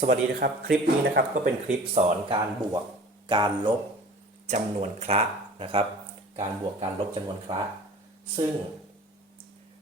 สวัสดีนะครับ คลิปนี้นะครับก็เป็นคลิปสอนการบวกการลบจำนวนคละนะครับ การบวกการลบจำนวนคละซึ่ง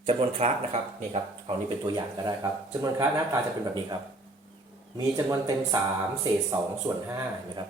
จำนวนคละนะครับนี่ครับเอานี้เป็นตัวอย่างก็ได้ครับจำนวนคละหน้าตาจะเป็นแบบนี้ครับ มีจำนวนเต็ม 3 เศษ2ส่วน5นะครับ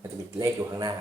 มันจะมีเลขอยู่ข้างหน้า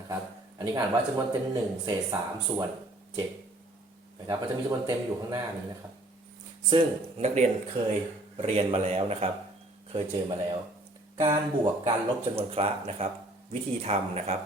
นะครับ อันนี้อ่านว่าจำนวนเต็ม 1 เศษ3ส่วน7นะครับมันจะมีจำนวนเต็มอยู่ข้างหน้านี้นะครับ ซึ่งนักเรียนเคยเรียนมาแล้วนะครับ เคยเจอมาแล้ว การบวกการลบจำนวนคละนะครับ วิธีทำนะครับ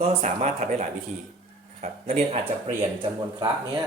ก็สามารถทำได้หลายวิธีนะครับนักเรียนอาจจะเปลี่ยนจำนวนคละเนี้ย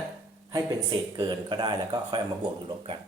ให้เป็นเศษเกินก็ได้แล้วก็ค่อยเอามาบวกหรือลบกัน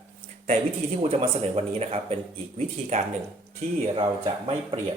แต่วิธีที่ครูจะมาเสนอวันนี้นะครับ เป็นอีกวิธีการหนึ่งที่เราจะไม่เปลี่ยน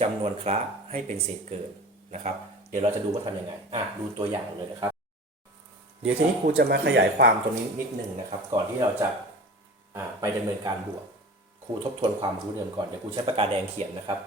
จำนวนคละให้เป็นเศษเกินนะครับ เดี๋ยวเราจะดูว่าทำยังไงอะดูตัวอย่างเลยนะครับ เดี๋ยวทีนี้ครูจะมาขยายความตรงนี้นิดหนึ่งนะครับ ก่อนที่เราจะไปดำเนินการบวก ครูทบทวนความรู้เดิมก่อน เดี๋ยวครูใช้ปากกาแดงเขียนนะครับ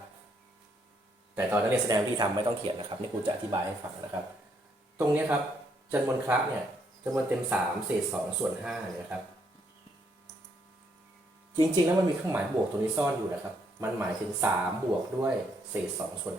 แต่ตอนนักเรียนแสดงวิธีทำไม่ต้องเขียนนะครับ นี่ครูจะอธิบายให้ฟังนะครับ ตรงนี้ครับจำนวนคละเนี่ยจำนวนเต็ม3เศษ2ส่วน5เนี่ยนะครับ จริงๆแล้วมันมีเครื่องหมายบวกตัวนี้ซ่อนอยู่นะครับ มันหมายถึง3บวกด้วยเศษ2ส่วน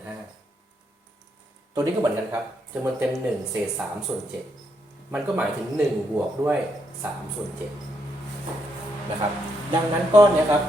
5ตัวนี้ก็เหมือนกันครับจำนวนเต็ม1เศษ3ส่วน7มันก็หมายถึง1บวกด้วย3ส่วน7นะครับ ดังนั้นก้อนเนี้ยครับ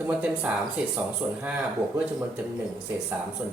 จำนวนเต็ม 3 เศษ 2 ส่วน 5 บวกด้วยจำนวนเต็ม 1 เศษ 3 ส่วน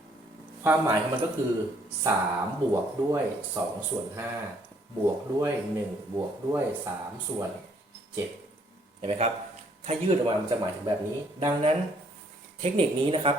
7 ความหมายของมันก็คือ 3 บวกด้วย 2 ส่วน 5 บวกด้วย 1 บวกด้วย 3 ส่วน 7 เห็นไหมครับ ถ้ายืดออกมา มันจะหมายถึงแบบนี้ ดังนั้นเทคนิคนี้นะครับ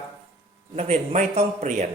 นักเรียนไม่ต้องเปลี่ยน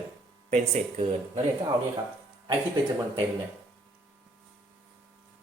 เป็นเศษเกิน นักเรียนก็เอาเนี่ยครับ ไอ้ที่เป็นจำนวนเต็มเนี่ย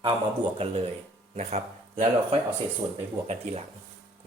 เอามาบวกกันเลยนะครับ แล้วเราค่อยเอาเศษส่วนไปบวกกันทีหลัง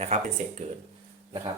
นะครับ เป็นเศษเกินนะครับ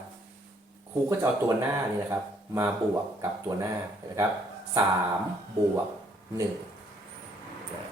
ครูก็จะเอาตัวหน้านี่นะครับ มาบวกกับตัวหน้านะครับสามบวกหนึ่ง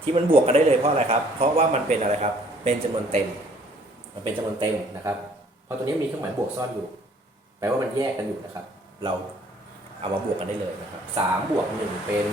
ที่มันบวกกันได้เลยเพราะอะไรครับ เพราะว่ามันเป็นอะไรครับ เป็นจำนวนเต็ม มันเป็นจำนวนเต็มนะครับ เพราะตัวนี้มีเครื่องหมายบวกซ่อนอยู่ แปลว่ามันแยกกันอยู่นะครับ เราเอามาบวกกันได้เลยนะครับสามบวกหนึ่งเป็น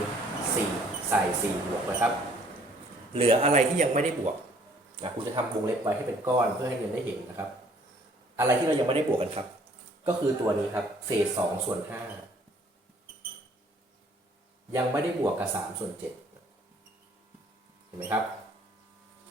สี่ใส่สี่บวกนะครับ เหลืออะไรที่ยังไม่ได้บวกนะครูจะทำวงเล็บไว้ให้เป็นก้อนเพื่อให้เรียนได้เห็นนะครับ อะไรที่เรายังไม่ได้บวกกันครับ ก็คือตัวนี้ครับ เศษสองส่วนห้ายังไม่ได้บวกกับสามส่วนเจ็ดเห็นไหมครับ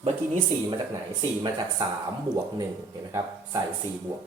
เมื่อกี้นี้สี่มาจากไหนสี่มาจากสามบวกหนึ่งเห็นไหมครับ ใส่สี่บวก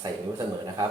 ใส่อย่างนี้เสมอนะครับ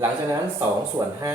หลังจากนั้นสองส่วนห้า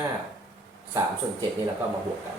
สามส่วนเจ็ดนี่เราก็มาบวกกัน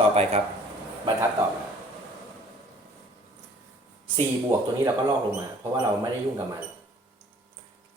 ต่อไปครับ บรรทัดต่อไป 4บวกตัวนี้เราก็ลอกลงมา เพราะว่าเราไม่ได้ยุ่งกับมัน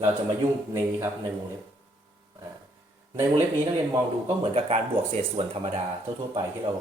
เราจะมายุ่งในนี้ครับในวงเล็บในวงเล็บนี้นักเรียนมองดูก็เหมือนกับการบวกเศษส่วนธรรมดาทั่วๆไปที่เรา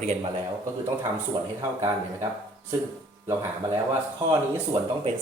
เรียนมาแล้ว ก็คือต้องทำส่วนให้เท่ากันนะครับ ซึ่งเราหามาแล้วว่าข้อนี้ส่วนต้องเป็น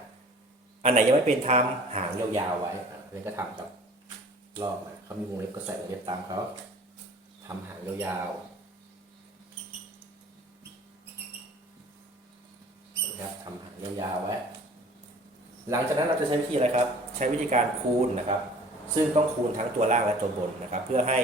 35 อันไหนยังไม่เป็นทำหางยาวๆไว้เรียนก็ทำกับรอบมาเขามีวงเล็บก็ใส่วงเล็บตามเขาทำหางยาวๆ นะครับทำหางยาวๆไว้หลังจากนั้นเราจะใช้วิธีอะไรครับ ใช้วิธีการคูณนะครับ ซึ่งต้องคูณทั้งตัวล่างและตัวบนนะครับ เพื่อให้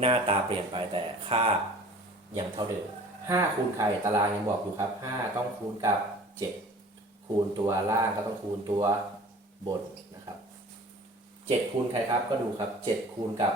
หน้าตาเปลี่ยนไปแต่ค่าอยังเท่าเดิม5คูณใครตารางยังบอกอยู่ครับ 5 ต้องคูณกับ 7 คูณตัวล่างก็ต้องคูณตัวบนนะครับ 7 คูณใครครับก็ดูครับ 7 คูณกับ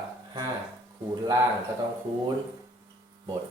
5 คูณล่างก็ต้องคูณบน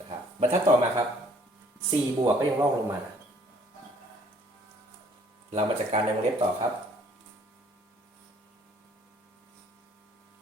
นะครับบรรทัดต่อมาครับ 4 บวกก็ยังลอกลงมา เรามาจัดการในวงเล็บต่อครับ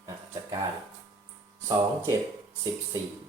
อะจัดการ 2 7 14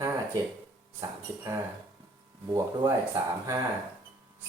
5 7 35 บวกด้วย 3 5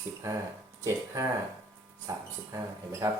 15 7 5 35 เห็นไหมครับ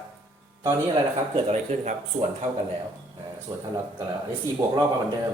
ตอนนี้อะไรนะครับ เกิดอะไรขึ้นครับ ส่วนเท่ากันแล้วอ่าส่วนเท่ากันแล้ว อันนี้ 4 บวกลอกมาเหมือนเดิม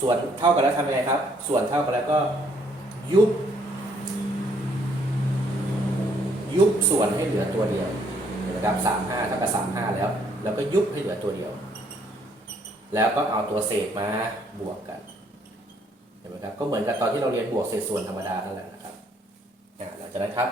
ส่วนเท่ากันแล้วทำยังไงครับ ส่วนเท่ากันแล้วก็ ยุบ ยุบส่วนให้เหลือตัวเดียวเห็นไหมครับสามห้าเท่ากับสามห้าแล้ว แล้วก็ยุบให้เหลือตัวเดียว แล้วก็เอาตัวเศษมาบวกกันเห็นไหมครับก็เหมือนกับตอนที่เราเรียนบวกเศษส่วนธรรมดานั่นแหละนะครับหลังจากนั้นครับ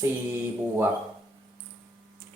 สี่บวก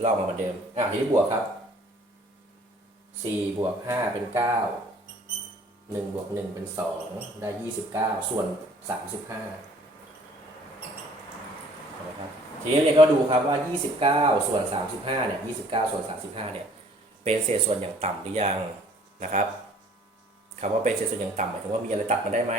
ลอกมาเหมือนเดิมอ่าทีนี้บวกครับสี่บวกห้าเป็นเก้า หนึ่งบวกหนึ่งเป็นสองได้ยี่สิบเก้าส่วนสามสิบห้านะครับทีนี้เนี่ยก็ดูครับว่า 29 ส่วน 35เนี่ย29 ส่วน 35เนี่ยเป็นเศษส่วนอย่างต่ำหรือยังนะครับคำว่าเป็นเศษส่วนอย่างต่ำหมายถึงว่ามีอะไรตัดมันได้ไหม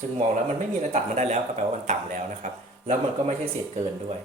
ซึ่งมองแล้วมันไม่มีอะไรตัดมันได้แล้วก็แปลว่ามันต่ำแล้วนะครับ แล้วมันก็ไม่ใช่เศษเกินด้วย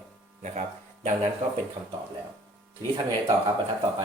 นะครับ ดังนั้นก็เป็นคำตอบแล้ว ทีนี้ทำยังไงต่อครับบรรทัดต่อไป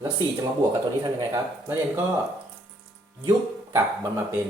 แล้ว4จะมาบวกกับตัวนี้ทำยังไงครับนักเรียนก็ยุบ กลับมันมาเป็น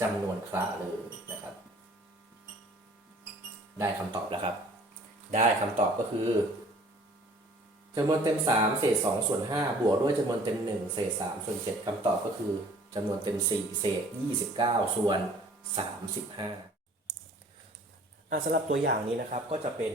จำนวนคละเลยนะครับ ได้คำตอบแล้วครับ ได้คำตอบก็คือจำนวนเต็ม 3 เศษ 2 ส่วน 5 บวกด้วยจำนวนเต็ม 1 เศษ 3 ส่วน 7คำตอบก็คือจำนวนเต็ม 4 เศษ 29 ส่วน 35อะสำหรับตัวอย่างนี้นะครับก็จะเป็น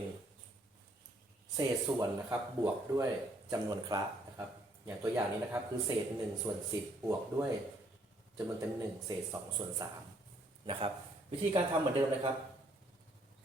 เศษส่วนนะครับบวกด้วยจำนวนคละนะครับ อย่างตัวอย่างนี้นะครับคือเศษ 1 ส่วน 10 บวกด้วย จำนวนเต็ม 1 เศษ 2 ส่วน3นะครับวิธีการทำเหมือนเดิมเลยครับ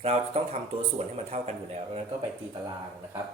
เราจะต้องทำตัวส่วนให้มันเท่ากันอยู่แล้วดังนั้นก็ไปตีตารางนะครับ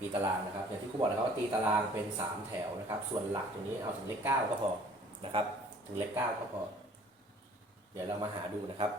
ตีตารางนะครับ อย่างที่ครูบอกนะครับว่าตีตารางเป็น 3 แถวนะครับ ส่วนหลักตรงนี้เอาถึงเลข9ก็พอนะครับ ถึงเลข9ก็พอ เดี๋ยวเรามาหาดูนะครับ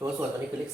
ตัวส่วนตัวนี้คือเลข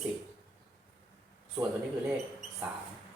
10 ส่วนตัวนี้คือเลข3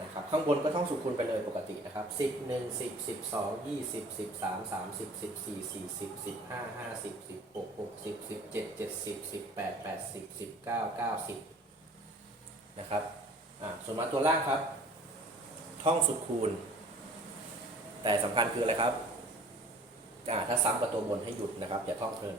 นะครับข้างบนก็ท่องสุขคูณไปเลยปกตินะครับ10 1 10 12 20 13 30 14 40 15 50 16 60 17 70 18 80 19 90นะครับอ่าส่วนมาตัวล่างครับ ท่องสุดคูณ แต่สำคัญคืออะไรครับอ่าถ้าซ้ำกับตัวบนให้หยุดนะครับอย่าท่องเพลิน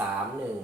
สามหนึ่ง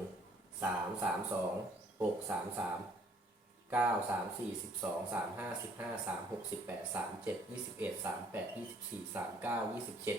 สามสามสองหกสามสาม เก้าสามสี่สิบสองสามห้าสิบห้าสามหกสิบแปดสามเจ็ดยี่สิบเอ็ดสามแปดยี่สิบสี่สามเก้ายี่สิบเจ็ด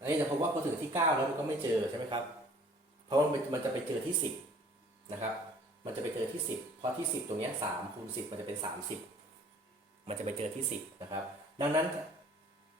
อันนี้จะพบว่าพอถึงที่เก้าแล้วมันก็ไม่เจอใช่ไหมครับ เพราะมันมันจะไปเจอที่สิบนะครับ มันจะไปเจอที่10เพราะที่10ตรงนี้ย3คูณ10มันจะเป็น30มันจะไปเจอที่10นะครับ ดังนั้น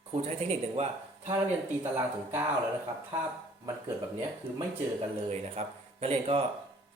ครูใช้เทคนิคหนึ่งว่า ถ้านักเรียนตีตารางถึง9แล้วนะครับ ถ้ามันเกิดแบบนี้คือไม่เจอกันเลยนะครับนักเรียนก็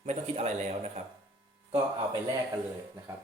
ไม่ต้องคิดอะไรแล้วนะครับ ก็เอาไปแลกกันเลยนะครับ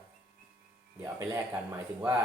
เดี๋ยวเอาไปแลกกันหมายถึงว่า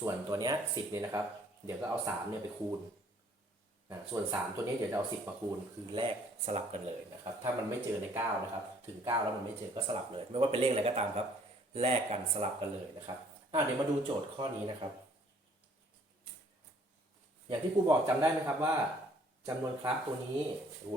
ส่วนตัวเนี้ย10เนี่ยนะครับ เดี๋ยวก็เอา3เนี่ยไปคูณนะส่วน 3 ตัวนี้เดี๋ยวจะเอา 10 มาคูณคือแลกสลับกันเลยนะครับ ถ้ามันไม่เจอใน 9 นะครับ ถึง 9 แล้วมันไม่เจอก็สลับเลย ไม่ว่าเป็นเลขอะไรก็ตามครับ แลกกันสลับกันเลยนะครับอะเดี๋ยวมาดูโจทย์ข้อนี้นะครับ อย่างที่ครูบอกจำได้ไหมครับว่าจำนวนคละตัวนี้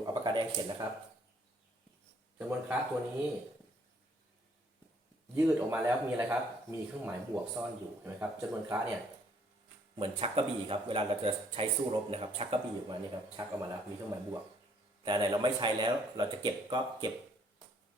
เอาปากกาแดงเขียนนะครับ จำนวนคละตัวนี้ ยืดออกมาแล้วมีอะไรครับ มีเครื่องหมายบวกซ่อนอยู่เห็นไหมครับจำนวนคละเนี่ยเหมือนชักกระบี่ครับเวลาเราจะใช้สู้รบนะครับ ชักกระบี่ออกมาเนี่ยครับชักออกมาแล้วมีเครื่องหมายบวก แต่ไหนเราไม่ใช้แล้วเราจะเก็บก็เก็บ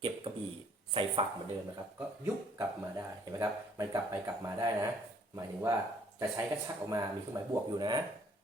เก็บกระบี่ใส่ฝักเหมือนเดิมนะครับ ก็ยุบกลับมาได้เห็นไหมครับมันกลับไปกลับมาได้นะ หมายถึงว่าจะใช้ก็ชักออกมามีเครื่องหมายบวกอยู่นะ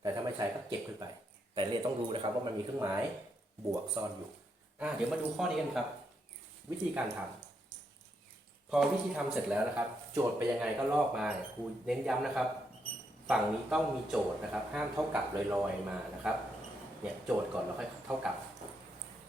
แต่ถ้าไม่ใช้ก็เก็บขึ้นไป แต่เรียนต้องรู้นะครับว่ามันมีเครื่องหมายบวกซ่อนอยู่ อะเดี๋ยวมาดูข้อนี้กันครับ วิธีการทำพอวิธีทำเสร็จแล้วนะครับ โจทย์ไปยังไงก็ลอกมาครูเน้นย้ำนะครับ ฝั่งนี้ต้องมีโจทย์นะครับ ห้ามเท่ากับลอยๆมานะครับ เนี่ยโจทย์ก่อนแล้วค่อยเท่ากับ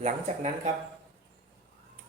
หลังจากนั้นครับ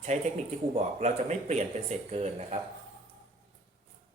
ใช้เทคนิคที่ครูบอก เราจะไม่เปลี่ยนเป็นเศษเกินนะครับ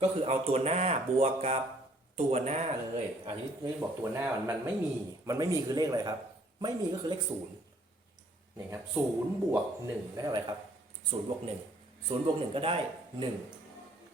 ก็คือเอาตัวหน้าบวกกับตัวหน้าเลย อันนี้ไม่บอกตัวหน้ามันมันไม่มี มันไม่มีคือเลขอะไรครับ ไม่มีก็คือเลขศูนย์ นี่ครับศูนย์บวกหนึ่งได้อะไรครับศูนย์บวกหนึ่งศูนย์บวกหนึ่งก็ได้หนึ่ง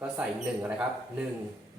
ก็ใส่หนึ่งนะครับหนึ่ง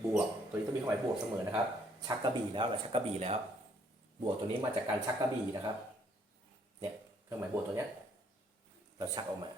บวก ตัวนี้ต้องมีความหมายบวกเสมอนะครับ ชักกระบี่แล้วเราชักกระบี่แล้ว บวกตัวนี้มาจากการชักกระบี่นะครับ เนี่ยเครื่องหมายบวกตัวเนี้ยเราชักออกมา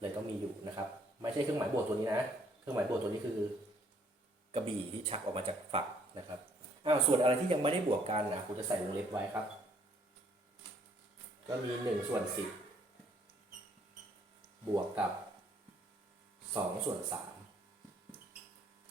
เลยต้องมีอยู่นะครับ ไม่ใช่เครื่องหมายบวกตัวนี้นะ เครื่องหมายบวกตัวนี้คือกระบี่ที่ชักออกมาจากฝักนะครับอ้าวส่วนอะไรที่ยังไม่ได้บวกกันนะครูจะใส่วงเล็บไว้ครับ ก็มีหนึ่งส่วนสิบบวกกับสองส่วนสาม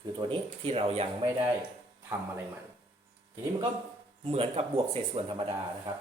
คือตัวนี้ที่เรายังไม่ได้ทำอะไรมัน ทีนี้มันก็เหมือนกับบวกเศษส่วนธรรมดานะครับ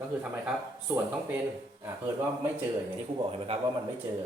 ก็คือทำไมครับ ส่วนต้องเป็นอ่าเพิ่นว่าไม่เจออย่างที่ครูบอกเห็นไหมครับว่ามันไม่เจอ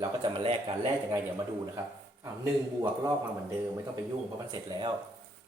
เราก็จะมาแลกกันแลกยังไงเดี๋ยวมาดูนะครับอ้าวหนึ่งบวกลอกมาเหมือนเดิมไม่ต้องไปยุ่งเพราะมันเสร็จแล้ว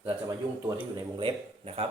เราจะมายุ่งตัวที่อยู่ในวงเล็บนะครับ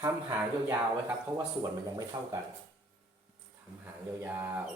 ทำหางยาวๆไว้ครับ เพราะว่าส่วนมันยังไม่เท่ากันทำหางยาว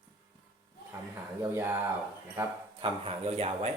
ๆทำหางยาวๆนะครับทำหางยาวๆไว้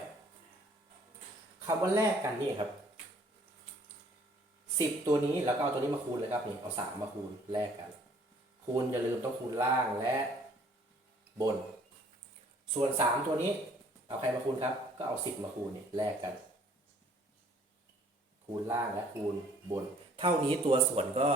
คำว่าแลกกันนี่ครับสิบตัวนี้แล้วก็เอาตัวนี้มาคูณเลยครับนี่เอาสามมาคูณแลกกัน คูณอย่าลืมต้องคูณล่างและบน ส่วนสามตัวนี้ เอาใครมาคูณครับ ก็เอาสิบมาคูณนี่แลกกัน คูณล่างและคูณบน เท่านี้ตัวส่วนก็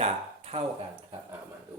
จะเท่ากันนะครับอ่ามาดู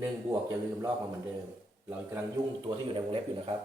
หนึ่งบวกอย่าลืมลอกมาเหมือนเดิม เรากำลังยุ่งตัวที่อยู่ในวงเล็บอยู่นะครับ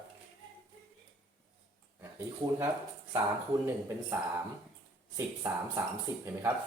อ่าทีนี้คูณครับสามคูณหนึ่งเป็นสามสิบสามสามสิบเห็นไหมครับ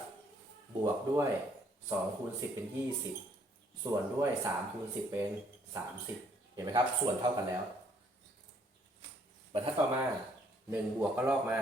บวกด้วยสองคูณสิบเป็นยี่สิบส่วนด้วยสามคูณสิบเป็นสามสิบเห็นไหมครับ ส่วนเท่ากันแล้วบรรทัดต่อมาหนึ่งบวกก็ลอกมา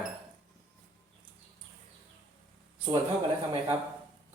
ส่วนเท่ากันแล้วทำไงครับ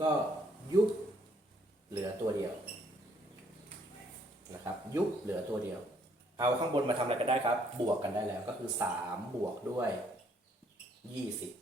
ก็ยุบเหลือตัวเดียวนะครับ ยุบเหลือตัวเดียว เอาข้างบนมาทำอะไรกันได้ครับ บวกกันได้แล้วก็คือ 3 บวกด้วย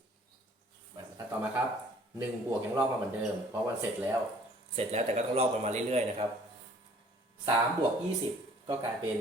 20มาถ้าต่อมาครับ 1 บวกยังลอกมาเหมือนเดิม เพราะมันเสร็จแล้ว เสร็จแล้วแต่ก็ต้องลอกมันมาเรื่อยๆนะครับ3บวก 20 ก็กลายเป็น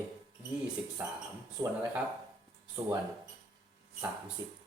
23 ส่วนอะไรครับ ส่วน 30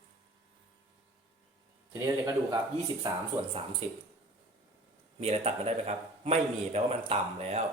ทีนี้เราก็ดูครับ23ส่วน30มีอะไรตัดมาได้ไหมครับ ไม่มีแปลว่ามันต่ำแล้ว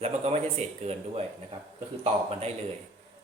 แล้วมันก็ไม่ใช่เศษเกินด้วยนะครับ ก็คือตอบมันได้เลย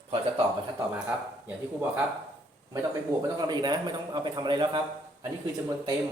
พอจะตอบบรรทัดต่อมาครับ อย่างที่ครูบอกครับ ไม่ต้องไปบวกไม่ต้องทำอะไรอีกนะ ไม่ต้องเอาไปทำอะไรแล้วครับ อันนี้คือจำนวนเต็ม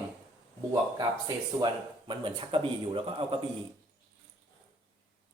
บวกกับเศษส่วนมันเหมือนชักกระบี่อยู่แล้วก็เอากระบี่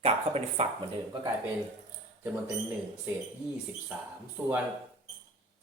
กลับเข้าไปในฝักเหมือนเดิมก็กลายเป็นจำนวนเต็มหนึ่งเศษยี่สิบสามส่วน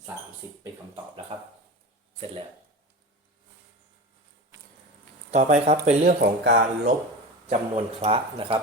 สามสิบเป็นคำตอบแล้วครับ เสร็จแล้ว ต่อไปครับเป็นเรื่องของการลบจำนวนคละนะครับ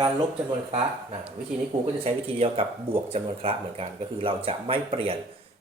การลบจำนวนคละนะวิธีนี้ครูก็จะใช้วิธีเดียวกับบวกจำนวนคละเหมือนกัน ก็คือเราจะไม่เปลี่ยน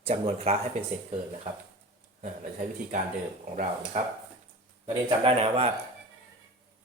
จำนวนคละให้เป็นเศษเกินนะครับเราจะใช้วิธีการเดิมของเรานะครับนักเรียนจำได้นะว่า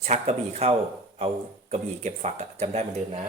ชักกระบี่เข้าเอากระบี่เก็บฝักอะจำได้เหมือนเดิมนะ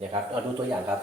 นี่ยครับเอาดูตัวอย่างครับ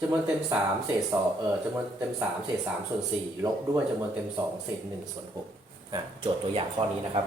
จำนวนเต็ม 3 เศษสองเออจำนวนเต็ม 3 เศษ3ส่วน4ลบด้วยจำนวนเต็ม 2 เศษ1ส่วน6อะโจทย์ตัวอย่างข้อนี้นะครับ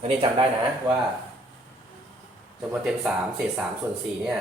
นักเรียนจำได้นะว่าจำนวนเต็มสามเศษสามส่วนสี่เนี่ย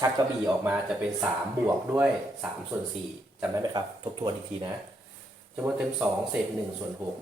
ชักกระบี่ออกมาจะเป็นสามบวกด้วยสามส่วนสี่จำได้ไหมครับ ทบทวนอีกทีนะจำนวนเต็มสองเศษหนึ่งส่วนหก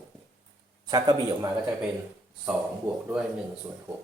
ชักกระบี่ออกมาก็จะเป็นสองบวกด้วยหนึ่งส่วนหก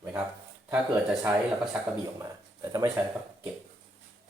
ไหมครับ ถ้าเกิดจะใช้เราก็ชักกระบี่ออกมา แต่ถ้าไม่ใช้ก็เก็บ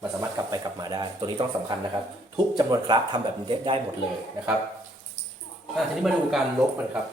มันสามารถกลับไปกลับมาได้ ตัวนี้ต้องสำคัญนะครับ ทุกจำนวนคลัสทำแบบนี้ได้หมดเลยนะครับ อะทีนี้มาดูการลบกันครับ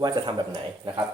ว่าจะทำแบบไหนนะครับ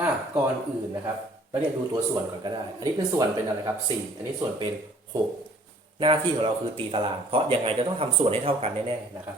อะก่อนอื่นนะครับเราเรียนดูตัวส่วนก่อนก็ได้ อันนี้เป็นส่วนเป็นอะไรครับ 4 อันนี้ส่วนเป็น 6 หน้าที่ของเราคือตีตาราง เพราะยังไงจะต้องทำส่วนให้เท่ากันแน่ๆนะครับ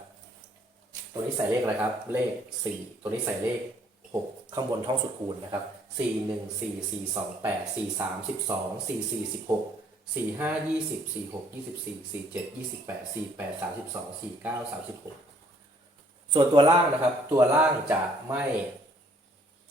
ตัวนี้ใส่เลขอะไรครับ เลข 4 ตัวนี้ใส่เลข 6 ข้างบนท่องสุดคูณนะครับ 4 1 4 4 2 8 4 3 12 4 4 16 สี่ห้ายี่สิบสี่หกยี่สิบสี่สี่เจ็ดยี่สิบแปดสี่แปดสามสิบสองสี่เก้าสามสิบหกส่วนตัวล่างนะครับ ตัวล่างจะไม่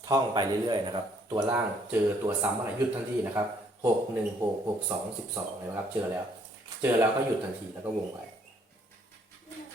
ท่องไปเรื่อยๆนะครับ ตัวล่างเจอตัวซ้ำอะไรหยุดทันทีนะครับหกหนึ่งหกหกสองสิบสองนะครับ เจอแล้ว เจอแล้วก็หยุดทันทีแล้วก็วงไป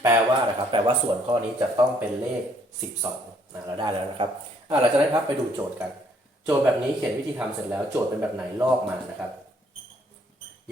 แปลว่านะครับ แปลว่าส่วนข้อนี้จะต้องเป็นเลขสิบสองนะเราได้แล้วนะครับอ่าเราจะได้ครับไปดูโจทย์กัน โจทย์แบบนี้เขียนวิธีทำเสร็จแล้ว โจทย์เป็นแบบไหนลอกมานะครับ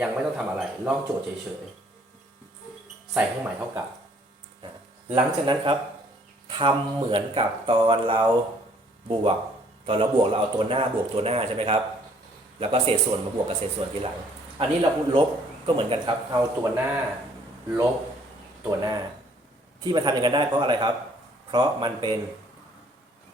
ยังไม่ต้องทำอะไร ลอกโจทย์เฉยๆ ใส่เครื่องหมายเท่ากับ หลังจากนั้นครับทำเหมือนกับตอนเราบวก ตอนเราบวกเราเอาตัวหน้าบวกตัวหน้าใช่ไหมครับ แล้วก็เศษส่วนมาบวกกับเศษส่วนทีหลัง อันนี้เราลบก็เหมือนกันครับ เอาตัวหน้าลบตัวหน้า ที่มาทำอย่างนั้นได้เพราะอะไรครับ เพราะมันเป็น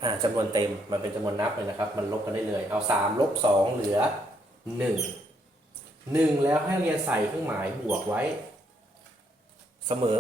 อ่าจำนวนเต็ม มันเป็นจำนวนนับเลยนะครับ มันลบกันได้เลย เอา3ลบ2เหลือ 1 หนึ่งแล้วให้เรียนใส่เครื่องหมายบวกไว้ เสมอ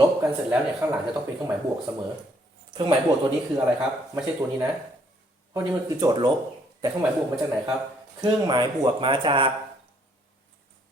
ลบกันเสร็จแล้วเนี่ยข้างหลังจะต้องเป็นเครื่องหมายบวกเสมอ เครื่องหมายบวกตัวนี้คืออะไรครับ ไม่ใช่ตัวนี้นะ เพราะนี่มันคือโจทย์ลบ แต่เครื่องหมายบวกมาจากไหนครับ เครื่องหมายบวกมาจาก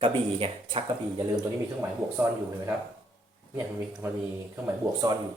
กระบี่ไงชักกระบี่อย่าลืมตัวนี้มีเครื่องหมายบวกซ่อนอยู่เห็นไหมครับเนี่ยมันมีมันมีเครื่องหมายบวกซ่อนอยู่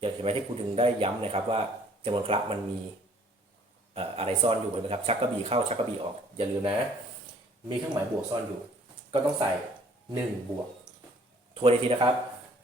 อย่างเห็นไหมที่ครูถึงได้ย้ำนะครับว่าจำนวนคละมันมีเอ่ออะไรซ่อนอยู่เห็นไหมครับชักกระบี่เข้าชักกระบี่ออกอย่าลืมนะ มีเครื่องหมายบวกซ่อนอยู่ ก็ต้องใส่ 1 บวกทวนอีกทีนะครับ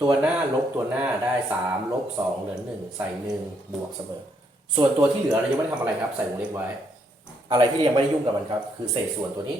ตัวหน้าลบตัวหน้าได้ 3 ลบ 2 เหลือ 1 ใส่ 1 บวกเสมอ ส่วนตัวที่เหลือเรายังไม่ได้ทำอะไรครับ ใส่วงเล็บไว้ อะไรที่ยังไม่ได้ยุ่งกับมันครับ คือเศษส่วนตัวนี้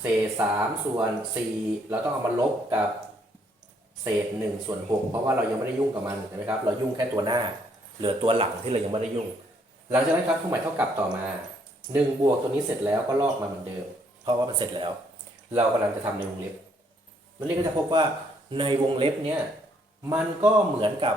เศษสามส่วนสี่เราต้องเอามาลบกับเศษหนึ่งส่วนหกเพราะว่าเรายังไม่ได้ยุ่งกับมันใช่ไหมครับ เรายุ่งแค่ตัวหน้า เหลือตัวหลังที่เรายังไม่ได้ยุ่ง หลังจากนั้นครับเครื่องหมายเท่ากับต่อมาหนึ่งบวกตัวนี้เสร็จแล้วก็ลอกมาเหมือนเดิม เพราะว่ามันเสร็จแล้ว เรากำลังจะทำในวงเล็บนักเรียนก็จะพบว่าในวงเล็บเนี่ยมันก็เหมือนกับ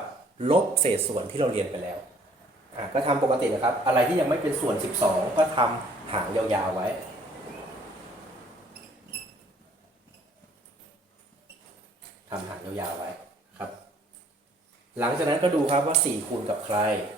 ลบเศษส่วนที่เราเรียนไปแล้วอะก็ทำปกตินะครับ อะไรที่ยังไม่เป็นส่วน 12 ก็ทำหางยาวๆไว้ทำหางยาวๆไว้ครับ หลังจากนั้นก็ดูครับว่า 4 คูณกับใคร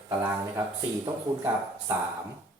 ตารางนะครับ 4 ต้องคูณกับ 3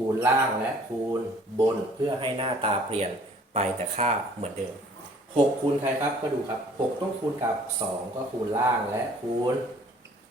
คูณล่างและคูณบนเพื่อให้หน้าตาเปลี่ยนไปแต่ค่าเหมือนเดิม 6 คูณใครครับก็ดูครับ 6 ต้องคูณกับ 2 ก็คูณล่างและคูณ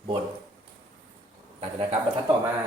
บนหลังจากนั้นครับบรรทัดต่อมา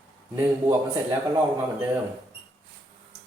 1 บวกมันเสร็จแล้วก็ล่องมาเหมือนเดิม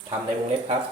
ทำในวงเล็บครับ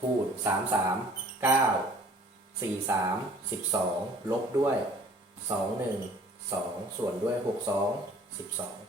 คูณ 3 3 9 4 3 12 ลบด้วย 2 1 2 ส่วนด้วย 6 2 12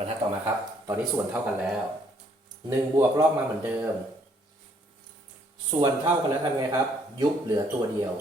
บรรทัดต่อมาครับ ตอนนี้ส่วนเท่ากันแล้วหนึ่งบวกรอบมาเหมือนเดิม ส่วนเท่ากันแล้วทำไงครับ ยุบเหลือตัวเดียว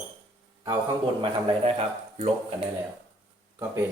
เอาข้างบนมาทำอะไรได้ครับ ลบกันได้แล้ว ก็เป็น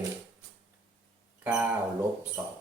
เก้าลบสอง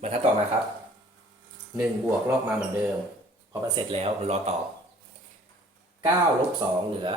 บรรทัดต่อมาครับหนึ่งบวกลอกมาเหมือนเดิม เพราะมันเสร็จแล้วมันรอต่อบเก้าลบสองเหลือ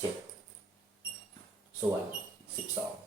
เจ็ดส่วนสิบสอง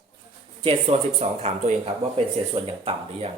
เจ็ดส่วนสิบสองถามตัวเองครับว่าเป็นเศษส่วนอย่างต่ำหรือยัง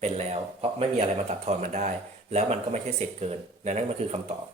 เป็นแล้ว เพราะไม่มีอะไรมาตัดทอนมันได้ แล้วมันก็ไม่ใช่เศษเกินดังนั้นมันคือคำตอบ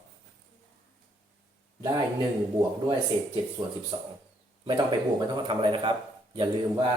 ได้หนึ่งบวกด้วยเศษเจ็ดส่วนสิบสองไม่ต้องไปบวกไม่ต้องมาทำอะไรนะครับ อย่าลืมว่า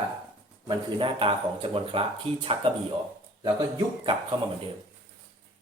มันคือหน้าตาของจำนวนคละที่ชักกระบี่ออก แล้วก็ยุบกลับเข้ามาเหมือนเดิม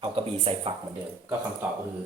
เอากระบี่ใส่ฝักเหมือนเดิม ก็คำตอบก็คือ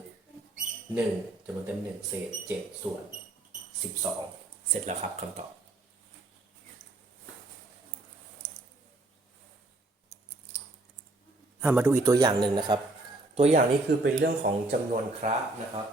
หนึ่งจำนวนเต็มหนึ่งเศษเจ็ดส่วนสิบสองเสร็จแล้วครับคำตอบ อะ มาดูอีกตัวอย่างหนึ่งนะครับ ตัวอย่างนี้คือเป็นเรื่องของจำนวนคระนะครับ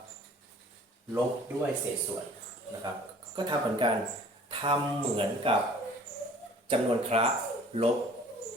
ลบด้วยเศษส่วนนะครับ ก็ทำเหมือนกันทำเหมือนกับจำนวนคระลบ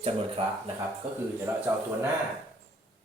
จำนวนคระนะครับ ก็คือเดี๋ยวเราจะเอาตัวหน้า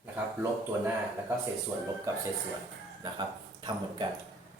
นะครับ ลบตัวหน้าแล้วก็เศษส่วนลบกับเศษส่วนนะครับทำเหมือนกัน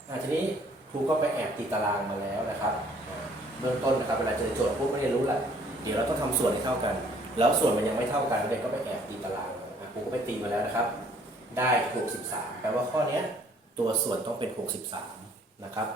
อะทีนี้ครูก็ไปแอบตีตารางมาแล้วนะครับ เบื้องต้นนะครับเวลาเจอโจทย์พวกไม่ได้รู้ละเดี๋ยวเราต้องทำส่วนให้เท่ากัน แล้วส่วนมันยังไม่เท่ากันเด็กก็ไปแอบตีตารางอะครูก็ไปตีมาแล้วนะครับ ได้ 63แปลว่าข้อนี้ตัวส่วนต้องเป็น 63 นะครับ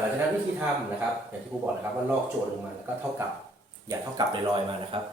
หลังจากนั้นวิธีทำนะครับอย่างที่ครูบอกนะครับว่าลอกโจทย์ลงมาแล้วก็เท่ากับ อย่าเท่ากับลอยๆมานะครับ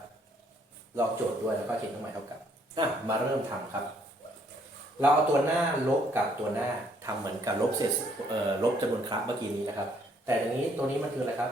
ลอกโจทย์ด้วยแล้วก็เขียนเครื่องหมายเท่ากับมาเริ่มทำครับ เราเอาตัวหน้าลบกับตัวหน้าทำเหมือนกับลบเศษลบจำนวนครั้งเมื่อกี้นี้นะครับ แต่ทีนี้ตัวนี้มันคืออะไรครับ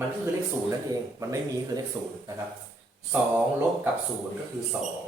มันก็คือเลขศูนย์นั่นเอง มันไม่มีคือเลขศูนย์นะครับ สองลบกับศูนย์ก็คือสอง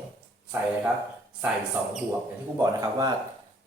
ใส่อะครับ ใส่สองบวก อย่างที่ครูบอกนะครับว่า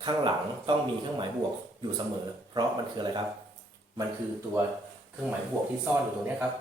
ข้างหลังต้องมีเครื่องหมายบวกอยู่เสมอ เพราะมันคืออะไรครับ มันคือตัวเครื่องหมายบวกที่ซ่อนอยู่ตรงนี้ครับ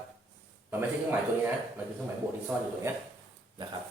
มันไม่ใช่เครื่องหมายตัวนี้นะ มันคือเครื่องหมายบวกที่ซ่อนอยู่ตรงนี้นะครับ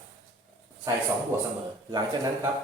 ใส่สองบวกเสมอ หลังจากนั้นครับ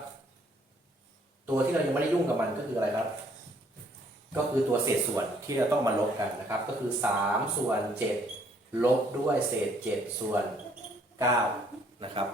ตัวที่เรายังไม่ได้ยุ่งกับมันก็คืออะไรครับ ก็คือตัวเศษส่วนที่เราต้องมาลบกันนะครับ ก็คือ 3 ส่วน 7 ลบด้วยเศษ 7 ส่วน 9 นะครับ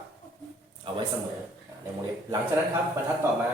เอาไว้เสมอในวงเล็บหลังจากนั้นครับบรรทัดต่อมา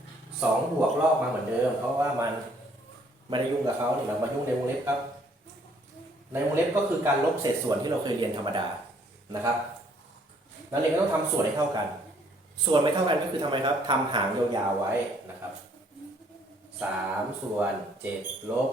2 บวกลอกมาเหมือนเดิม เพราะว่ามันไม่ได้ยุ่งกับเขาเนี่ยเรามายุ่งในวงเล็บครับ ในวงเล็บก็คือการลบเศษส่วนที่เราเคยเรียนธรรมดานะครับนักเรียนก็ต้องทำส่วนให้เท่ากัน ส่วนไม่เท่ากันก็คือทำไมครับทำหางยาวๆไว้นะครับสามส่วนเจ็ดลบ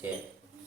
เจ็ด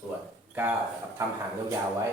ส่วนเก้านะครับทำหางยาวๆไว้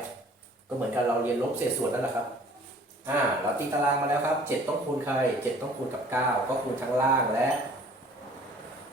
ก็เหมือนกับเราเรียนลบเศษส่วนนั่นแหละครับ อ่าเราตีตารางมาแล้วครับเจ็ดต้องคูณใครเจ็ดต้องคูณกับเก้าก็คูณทั้งล่างและ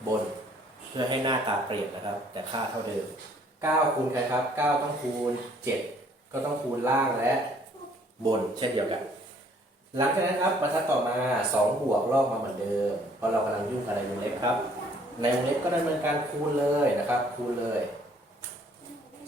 บน เพื่อให้หน้าตาเปลี่ยนนะครับ แต่ค่าเท่าเดิมเก้าคูณใครครับเก้าต้องคูณเจ็ดก็ต้องคูณล่างและ บนเช่นเดียวกัน หลังจากนั้นครับบรรทัดต่อมา 2 บวกลอกมาเหมือนเดิม เพราะเรากำลังยุ่งกับในวงเล็บครับ ในวงเล็บก็ดำเนินการคูณเลยนะครับ คูณเลย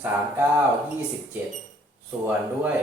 3 9 27 ส่วนด้วย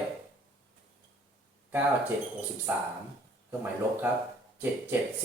9 7 63 เครื่องหมายลบครับ 7 7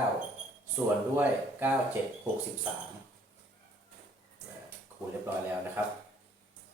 49 ส่วนด้วย 9 7 63 คูณเรียบร้อยแล้วนะครับ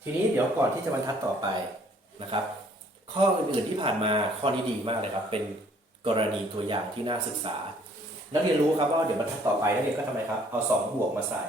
ทีนี้เดี๋ยวก่อนที่จะบรรทัดต่อไปนะครับ ข้ออื่นๆที่ผ่านมาข้อนี้ดีมากเลยครับ เป็นกรณีตัวอย่างที่น่าศึกษา นักเรียนรู้ครับว่าเดี๋ยวบรรทัดต่อไปนักเรียนก็ทำไมครับ เอา 2 บวกมาใส่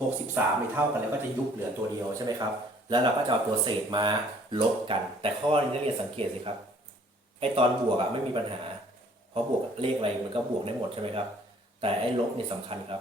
63ไม่เท่ากันแล้วก็จะยุบเหลือตัวเดียวใช่ไหมครับแล้วเราก็จะเอาตัวเศษมาลบกัน แต่ข้อนี้นักเรียนสังเกตสิครับ ไอตอนบวกอะไม่มีปัญหา เพราะบวกเลขอะไรมันก็บวกได้หมดใช่ไหมครับ แต่ไอลบนี่สำคัญครับ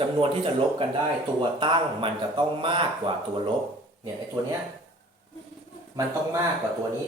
จำนวนที่จะลบกันได้ ตัวตั้งมันจะต้องมากกว่าตัวลบ เนี่ยไอตัวเนี้ยมันต้องมากกว่าตัวนี้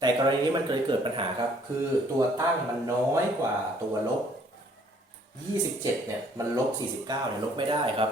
แต่กรณีนี้มันจะเกิดปัญหาครับ คือตัวตั้งมันน้อยกว่าตัวลบ 27เนี่ยมันลบ 49เนี่ยลบไม่ได้ครับ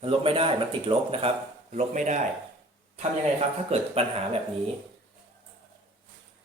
มันลบไม่ได้ มันติดลบนะครับ ลบไม่ได้ทำยังไงครับ ถ้าเกิดปัญหาแบบนี้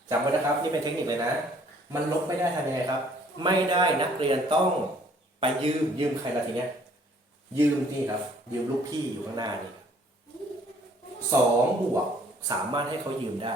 จำไว้นะครับนี่เป็นเทคนิคเลยนะ มันลบไม่ได้ทำยังไงครับ ไม่ได้นักเรียนต้องไปยืมยืมใครละทีเนี้ยยืมที่ครับ ยืมลูกพี่อยู่ข้างหน้านี่สองบวกสามารถให้เขายืมได้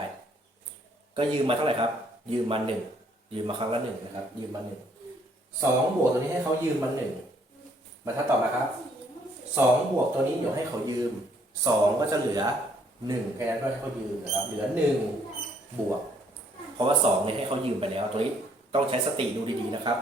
ก็ยืมมาเท่าไหร่ครับ ยืมมาหนึ่งยืมมาครั้งละหนึ่งนะครับ ยืมมาหนึ่งสองบวกตัวนี้ให้เขายืมมาหนึ่งบรรทัดต่อมาครับสองบวกตัวนี้เดี๋ยวให้เขายืมสองก็จะเหลือหนึ่งแค่นั้นก็ให้เขายืมนะครับ เหลือหนึ่งบวก ราะว่าสองเนี่ยให้เขายืมไปแล้ว ตัวนี้ต้องใช้สติดูดีๆนะครับ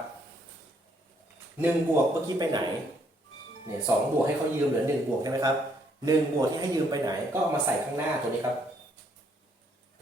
หนึ่งบวกเมื่อกี้ไปไหนเนี่ยสองบวกให้เขายืมเหลือหนึ่งบวกใช่ไหมครับหนึ่งบวกที่ให้ยืมไปไหน ก็เอามาใส่ข้างหน้าตัวนี้ครับ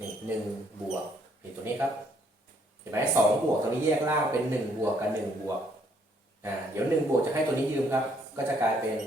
นี่หนึ่งบวกนี่ตัวนี้ครับเห็นไหมสองบวกตัวนี้แยกล่างเป็นหนึ่งบวกกับหนึ่งบวกอ่าเดี๋ยวหนึ่งบวกจะให้ตัวนี้ยืมครับ ก็จะกลายเป็น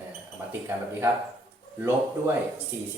นะเอามาติดกันแบบนี้ครับ ลบด้วย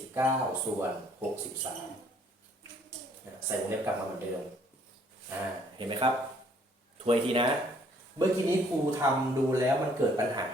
49 ส่วน 63นะ ใส่วงเล็บกลับมาเหมือนเดิมอ่าเห็นไหมครับทวนอีกทีนะ เมื่อกี้นี้ครูทำดูแล้วมันเกิดปัญหา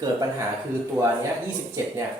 เกิดปัญหาคือตัวเนี้ย27เจ็ดเนี่ย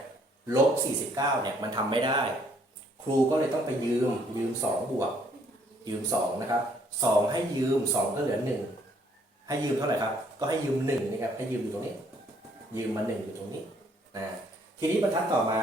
ลบ49เก้าเนี่ยมันทำไม่ได้ ครูก็เลยต้องไปยืมยืม2บวก ยืม2นะครับ2ให้ยืม2ก็เหลือ1ให้ยืมเท่าไหร่ครับ ก็ให้ยืม1นะครับให้ยืมอยู่ตรงนี้ ยืมมา1อยู่ตรงนี้นะทีนี้บรรทัดต่อมา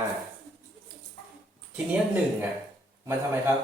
ทีนี้หนึ่งอะมันทำไมครับ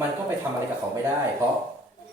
มันก็ไปทำอะไรกับเขาไม่ได้ เพราะ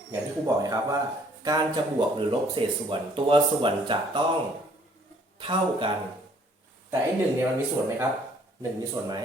อย่างที่ครูบอกไงครับว่า การจะบวกหรือลบเศษส่วน ตัวส่วนจะต้องเท่ากัน แต่ไอ้หนึ่งเนี่ยมันมีส่วนไหมครับหนึ่งมีส่วนไหม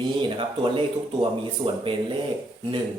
มีนะครับตัวเลขทุกตัวมีส่วนเป็นเลขหนึ่ง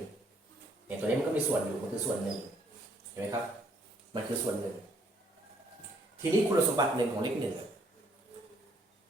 เนี่ยตัวนี้มันก็มีส่วนอยู่มันคือส่วนหนึ่งเห็นไหมครับ มันคือส่วนหนึ่งทีนี้คุณสมบัติหนึ่งของเลขหนึ่ง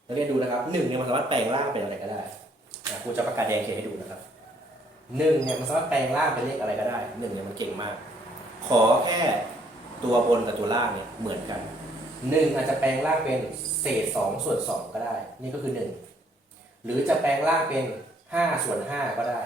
เราเรียนดูนะครับหนึ่งเนี่ยมันสามารถแปลงร่างเป็นอะไรก็ได้ครูจะประกาศแดงเขียนให้ดูนะครับ หนึ่งเนี่ยมันสามารถแปลงร่างเป็นเลขอะไรก็ได้หนึ่งเนี่ยมันเก่งมาก ขอแค่ตัวบนกับตัวล่างเนี่ยเหมือนกันหนึ่งอาจจะแปลงร่างเป็นเศษสองส่วนสองก็ได้ นี่ก็คือหนึ่งหรือจะแปลงร่างเป็นห้าส่วนห้าก็ได้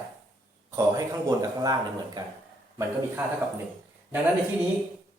ขอให้ข้างบนกับข้างล่างเนี่ยเหมือนกัน มันก็มีค่าเท่ากับหนึ่งดังนั้นในที่นี้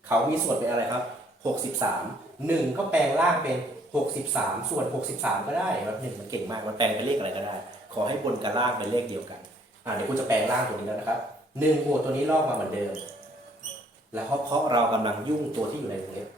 เขามีส่วนเป็นอะไรครับหกสิบสามหนึ่งก็แปลงร่างเป็นหกสิบสามส่วนหกสิบสามก็ได้แบบหนึ่งมันเก่งมากมันแปลงเป็นเลขอะไรก็ได้ ขอให้บนกับล่างเป็นเลขเดียวกัน อ่าเดี๋ยวคุณจะแปลงร่างตัวนี้แล้วนะครับหนึ่งบวกตัวนี้ลอกมาเหมือนเดิม แล้วเพราะเรากำลังยุ่งตัวที่อยู่ในวงเล็บ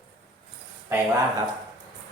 แปลงร่างครับ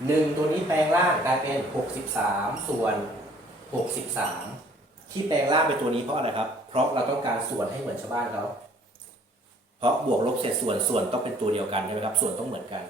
หนึ่งตัวนี้แปลงร่างกลายเป็นหกสิบสามส่วนหกสิบสามที่แปลงร่างเป็นตัวนี้เพราะอะไรครับ เพราะเราต้องการส่วนให้เหมือนชาวบ้านเขาเพราะบวกลบเศษส่วนส่วนต้องเป็นตัวเดียวกันใช่ไหมครับ ส่วนต้องเหมือนกัน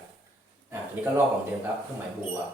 อ่าทีนี้ก็ลอกเหมือนเดิมครับเครื่องหมายบวก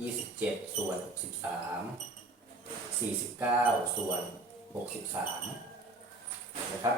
ยี่สิบเจ็ดส่วนสิบสามสี่สิบเก้าส่วน หกสิบสามนะครับ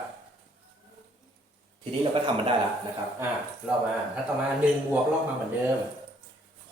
ทีนี้เราก็ทำมันได้แล้วนะครับอ่าลอกมาถ้าต่อมาหนึ่งบวกลอกมาเหมือนเดิม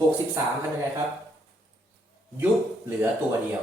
หกสิบสามทำยังไงครับ ยุบเหลือตัวเดียว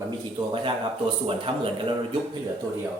มันมีกี่ตัวก็ช่างครับ ตัวส่วนถ้าเหมือนกันเรายุบให้เหลือตัวเดียว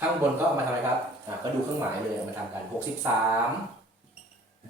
ข้างบนก็มาทำอะไรครับอ่าก็ดูเครื่องหมายเลยมาทำกันหกสิบสาม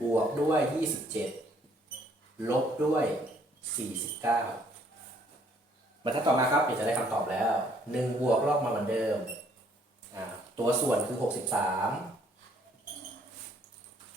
บวกด้วยยี่สิบเจ็ดลบด้วยสี่สิ บเก้าบรรทัดต่อมาครับเดี๋ยวจะได้คำตอบแล้วหนึ่งบวกลอกมาเหมือนเดิมอ่าตัวส่วนคือ 63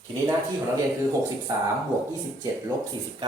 ทีนี้หน้าที่ของนักเรียนคือ 63 บวก 27 ลบ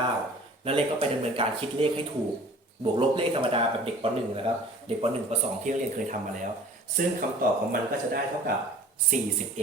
49 นักเรียนก็ไปดำเนินการคิดเลขให้ถูก บวกลบเลขธรรมดาแบบเด็กป .1 นะครับ เด็กป .1 ป .2 ที่นักเรียนเคยทำมาแล้ว ซึ่งคำตอบของมันก็จะได้เท่ากับ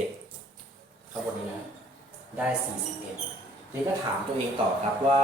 41ข้างบนนี้นะ ได้ 41ทีนี้ก็ถามตัวเองต่อครับว่า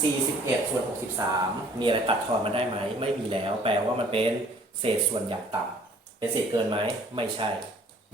41 ส่วน 63 มีอะไรตัดทอนมันได้ไหม ไม่มีแล้ว แปลว่ามันเป็นเศษส่วนอย่างต่ำเป็นเศษเกินไหม ไม่ใช่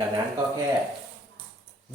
ดังนั้นก็แค่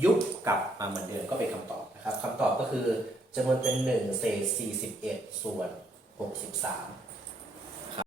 ยุบกลับมาเหมือนเดิมก็เป็นคำตอบนะครับคำตอบก็คือจำนวนเป็น 1 เศษ 41 ส่วน 63